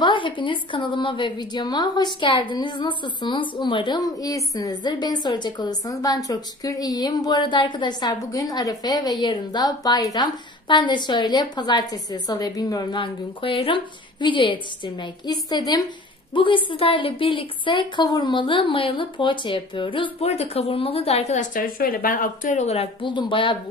Merhaba, hepiniz kanalıma ve videoma hoş geldiniz. Nasılsınız? Umarım iyisinizdir. Beni soracak olursanız ben çok şükür iyiyim. Bu arada arkadaşlar bugün Arefe ve yarın da bayram. Ben de şöyle pazartesi, salıya bilmiyorum hangi gün koyarım. Video yetiştirmek istedim. Bugün sizlerle birlikte kavurmalı mayalı poğaça yapıyoruz. Bu arada kavurmalı da arkadaşlar şöyle ben aktüel olarak buldum. Bayağı bir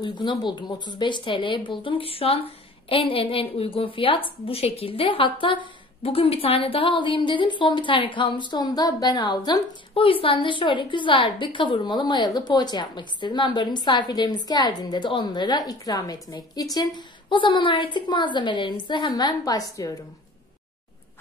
uyguna buldum. 35 TL'ye buldum ki şu an en en en uygun fiyat bu şekilde. Hatta bugün bir tane daha alayım dedim. Son bir tane kalmıştı onu da ben aldım. O yüzden de şöyle güzel bir kavurmalı mayalı poğaça yapmak istedim. Ben böyle misafirlerimiz geldiğinde de onlara ikram etmek için. O zaman artık malzemelerimize hemen başlıyorum.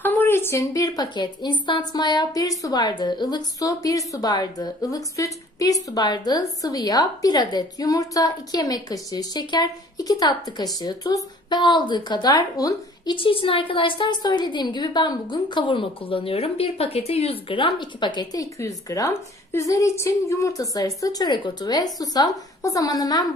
Hamur için 1 paket instant maya, 1 su bardağı ılık su, 1 su bardağı ılık süt, 1 su bardağı sıvı yağ, 1 adet yumurta, 2 yemek kaşığı şeker, 2 tatlı kaşığı tuz ve aldığı kadar un. İçi için arkadaşlar söylediğim gibi ben bugün kavurma kullanıyorum. 1 pakete 100 gram, 2 pakete 200 gram. Üzeri için yumurta sarısı, çörek otu ve susam. O zaman hemen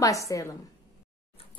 başlayalım.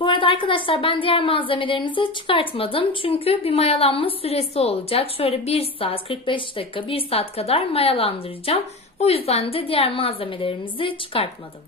Bu arada arkadaşlar ben diğer malzemelerimizi çıkartmadım. Çünkü bir mayalanma süresi olacak. Şöyle 1 saat 45 dakika 1 saat kadar mayalandıracağım. O yüzden de diğer malzemelerimizi çıkartmadım.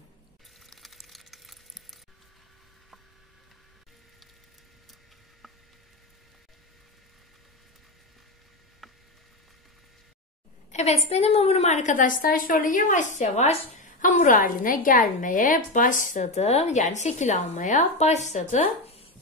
Evet benim hamurum arkadaşlar şöyle yavaş yavaş hamur haline gelmeye başladı. Yani şekil almaya başladı.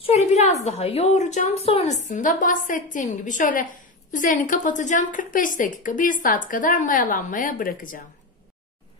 Şöyle biraz daha yoğuracağım. Sonrasında bahsettiğim gibi şöyle üzerini kapatacağım. 45 dakika 1 saat kadar mayalanmaya bırakacağım.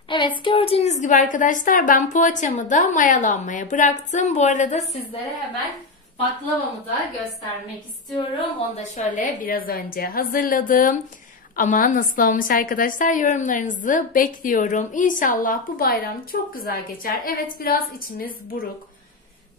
Evet gördüğünüz gibi arkadaşlar ben poğaçamı da mayalanmaya bıraktım. Bu arada sizlere hemen baklavamı da göstermek istiyorum. Onu da şöyle biraz önce hazırladım. Ama nasıl olmuş arkadaşlar yorumlarınızı bekliyorum. İnşallah bu bayram çok güzel geçer. Evet biraz içimiz buruk.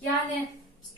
Yani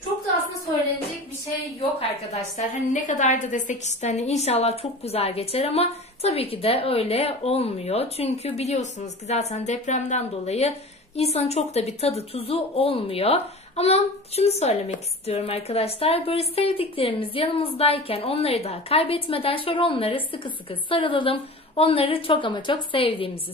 çok da aslında söylenecek bir şey yok arkadaşlar. Hani ne kadar da desek işte hani inşallah çok güzel geçer ama tabii ki de öyle olmuyor. Çünkü biliyorsunuz ki zaten depremden dolayı insanın çok da bir tadı tuzu olmuyor. Ama şunu söylemek istiyorum arkadaşlar. Böyle sevdiklerimiz yanımızdayken onları daha kaybetmeden şöyle onları sıkı sıkı sarılalım. Onları çok ama çok sevdiğimizi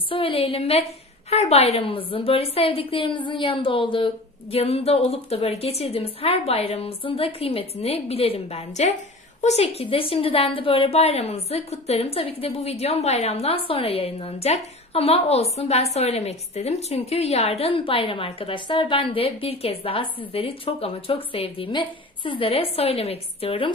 söyleyelim ve her bayramımızın böyle sevdiklerimizin yanında olduğu yanında olup da böyle geçirdiğimiz her bayramımızın da kıymetini bilelim bence. O şekilde şimdiden de böyle bayramınızı kutlarım. Tabii ki de bu videom bayramdan sonra yayınlanacak. Ama olsun ben söylemek istedim. Çünkü yarın bayram arkadaşlar. Ben de bir kez daha sizleri çok ama çok sevdiğimi sizlere söylemek istiyorum.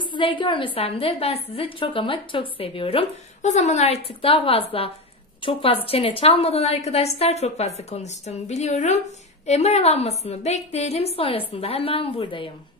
Sizleri görmesem de ben sizi çok ama çok seviyorum. O zaman artık daha fazla çok fazla çene çalmadan arkadaşlar çok fazla konuştuğumu biliyorum. E, mayalanmasını bekleyelim. Sonrasında hemen buradayım.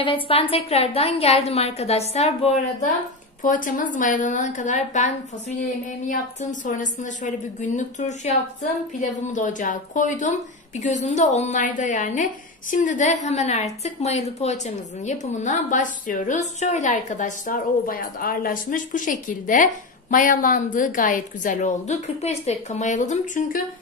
Evet ben tekrardan geldim arkadaşlar. Bu arada poğaçamız mayalanana kadar ben fasulye yemeğimi yaptım. Sonrasında şöyle bir günlük turşu yaptım. Pilavımı da ocağa koydum. Bir gözüm de onlarda yani. Şimdi de hemen artık mayalı poğaçamızın yapımına başlıyoruz. Şöyle arkadaşlar o bayağı da ağırlaşmış. Bu şekilde mayalandı. Gayet güzel oldu. 45 dakika mayaladım çünkü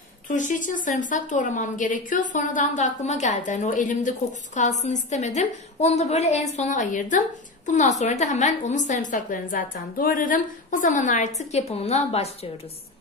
Turşu için sarımsak doğramam gerekiyor. Sonradan da aklıma geldi. Hani o elimde kokusu kalsın istemedim. Onu da böyle en sona ayırdım. Bundan sonra da hemen onun sarımsaklarını zaten doğrarım. O zaman artık yapımına başlıyoruz.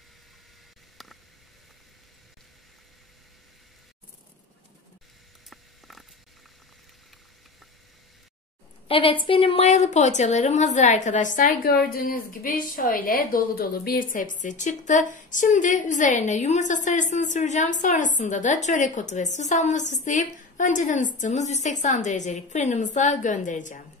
Evet benim mayalı poğaçalarım hazır arkadaşlar. Gördüğünüz gibi şöyle dolu dolu bir tepsi çıktı. Şimdi üzerine yumurta sarısını süreceğim. Sonrasında da çörek otu ve susamla süsleyip önceden ısıttığımız 180 derecelik fırınımıza göndereceğim.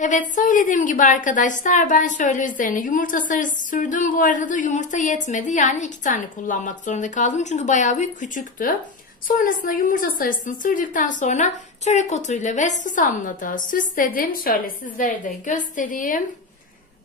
Evet söylediğim gibi arkadaşlar ben şöyle üzerine yumurta sarısı sürdüm. Bu arada yumurta yetmedi. Yani iki tane kullanmak zorunda kaldım. Çünkü bayağı bir küçüktü. Sonrasında yumurta sarısını sürdükten sonra çörek otuyla ve susamla da süsledim. Şöyle sizlere de göstereyim.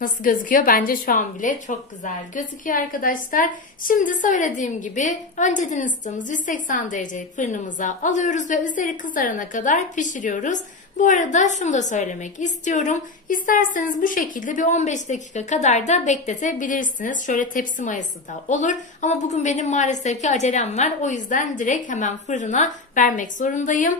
Nasıl gözüküyor? Bence şu an bile çok güzel gözüküyor arkadaşlar. Şimdi söylediğim gibi önceden ısıttığımız 180 derecelik fırınımıza alıyoruz ve üzeri kızarana kadar pişiriyoruz. Bu arada şunu da söylemek istiyorum. İsterseniz bu şekilde bir 15 dakika kadar da bekletebilirsiniz. Şöyle tepsi mayası da olur. Ama bugün benim maalesef ki acelem var. O yüzden direkt hemen fırına vermek zorundayım.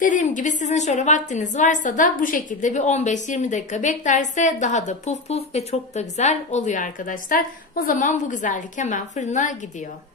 Dediğim gibi sizin şöyle vaktiniz varsa da bu şekilde bir 15-20 dakika beklerse daha da puf puf ve çok da güzel oluyor arkadaşlar. O zaman bu güzellik hemen fırına gidiyor.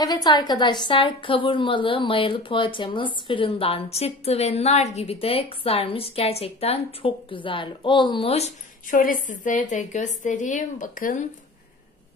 Evet arkadaşlar kavurmalı mayalı poğaçamız fırından çıktı ve nar gibi de kızarmış. Gerçekten çok güzel olmuş. Şöyle sizlere de göstereyim. Bakın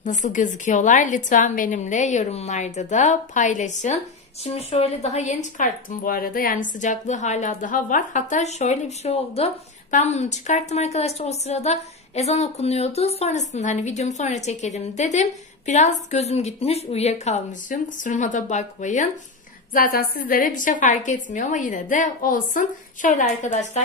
nasıl gözüküyorlar. Lütfen benimle yorumlarda da paylaşın. Şimdi şöyle daha yeni çıkarttım bu arada. Yani sıcaklığı hala daha var. Hatta şöyle bir şey oldu. Ben bunu çıkarttım arkadaşlar o sırada ezan okunuyordu. Sonrasında hani videomu sonra çekelim dedim. Biraz gözüm gitmiş uyuyakalmışım. Kusuruma da bakmayın. Zaten sizlere bir şey fark etmiyor ama yine de olsun. Şöyle arkadaşlar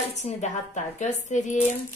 içini de hatta göstereyim.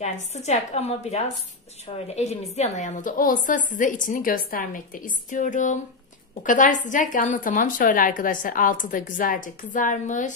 Yani sıcak ama biraz şöyle elimiz yana yana da olsa size içini göstermek de istiyorum. O kadar sıcak ki anlatamam. Şöyle arkadaşlar altı da güzelce kızarmış.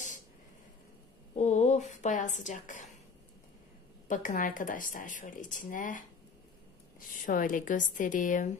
Of bayağı sıcak. Bakın arkadaşlar şöyle içine. Şöyle göstereyim.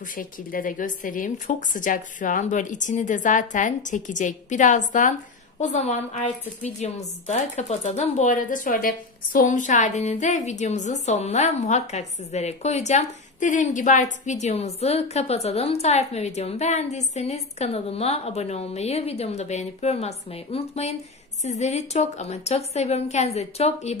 Bu şekilde de göstereyim. Çok sıcak şu an. Böyle içini de zaten çekecek birazdan. O zaman artık videomuzu da kapatalım. Bu arada şöyle soğumuş halini de videomuzun sonuna muhakkak sizlere koyacağım. Dediğim gibi artık videomuzu kapatalım. Tarifme videomu beğendiyseniz kanalıma abone olmayı, videomu da beğenip yorum atmayı unutmayın. Sizleri çok ama çok seviyorum. Kendinize çok iyi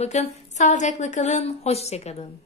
bakın. Sağlıcakla kalın. Hoşçakalın.